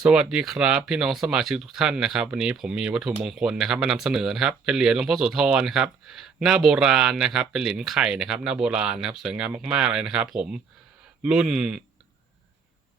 สวัสดีครับ พี่น้องสมาชิกทุกท่านนะครับ วันนี้ผมมีวัตถุมงคลนะครับ มานำเสนอนะครับ เป็นเหรียญหลวงพ่อโสธรนะครับ หน้าโบราณนะครับ เป็นเหรียญไข่นะครับ หน้าโบราณนะครับสวยงามมากๆเลยนะครับ ผมรุ่น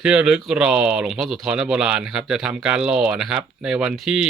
ที่ระลึกรอหลวงพ่อโสธรหน้าโบราณนะครับ จะทำการหล่อนะครับ ในวันที่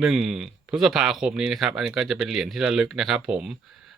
หนึ่งพฤษภาคมนี้นะครับ อันนี้ก็จะเป็นเหรียญที่ระลึกนะครับ ผม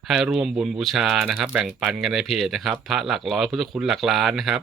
ให้ร่วมบุญบูชานะครับ แบ่งปันกันในเพจนะครับ พระหลักร้อยพุทธคุณหลักล้านนะครับ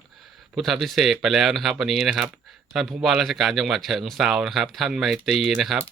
พุทธพิเศษไปแล้วนะครับ วันนี้นะครับ ท่านผู้ว่าราชการจังหวัดเชิงเซานะครับ ท่านไมตรีนะครับ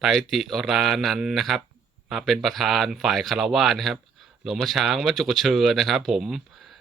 ไตรติรานันนะครับ มาเป็นประธานฝ่ายคารวาสนะครับ หลวงพ่อช้างวัดจุกเชิญนะครับ ผม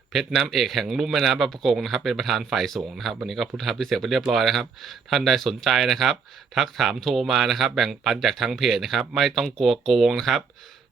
เพชรน้ำเอกแห่งลุ่มแม่น้ำบางประกงนะครับเป็นประธานฝ่ายสงฆ์นะครับวันนี้ก็พุทธพิเศษกไปเรียบร้อยนะครับ ท่านใดสนใจนะครับ ทักถามโทรมานะครับ แบ่งปันจากทางเพจนะครับ ไม่ต้องกลัวโกงนะครับ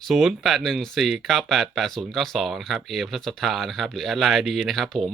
0814988092 นะครับ A พระสถานะครับ หรือแอดไลน์ดีนะครับผม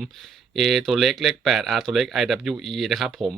A ตัวเล็กเลข8 R ตัวเล็ก IWE นะครับผม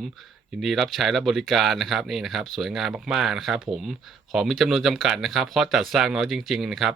ยินดีรับใช้และบริการนะครับนี่นะครับ สวยงามมากๆนะครับผมขอมีจำนวนจำกัดนะครับ เพราะจัดสร้างน้อยจริง ๆ นะครับ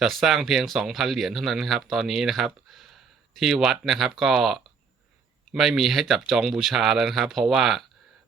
จัดสร้างเพียง 2,000 เหรียญเท่านั้นครับ ตอนนี้นะครับ ที่วัดนะครับก็ไม่มีให้จับจองบูชาแล้วนะครับ เพราะว่า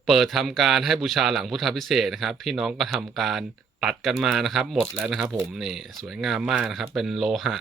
เปิดทำการให้บูชาหลังพุทธพิเศษนะครับ พี่น้องก็ทำการ ตัดกันมานะครับ หมดแล้วนะครับ ผมนี่สวยงามมากนะครับ เป็นโลหะ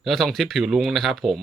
เนื้อทองทิพย์ผิวลุงนะครับ ผม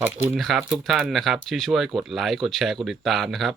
ขอบคุณครับทุกท่านนะครับ ที่ช่วยกดไลค์กดแชร์กดติดตามนะครับ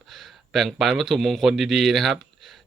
แบ่งปันวัตถุมงคลดีๆนะครับ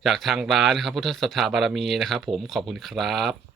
จากทางร้านนะครับ พุทธสถาบารมีนะครับ ผมขอบคุณครับ